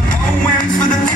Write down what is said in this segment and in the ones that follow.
my poems for the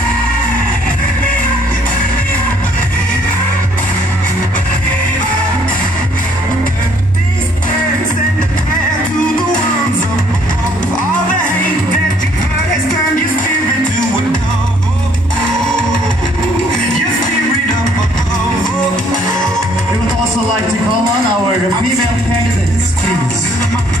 call on our female candidates, please.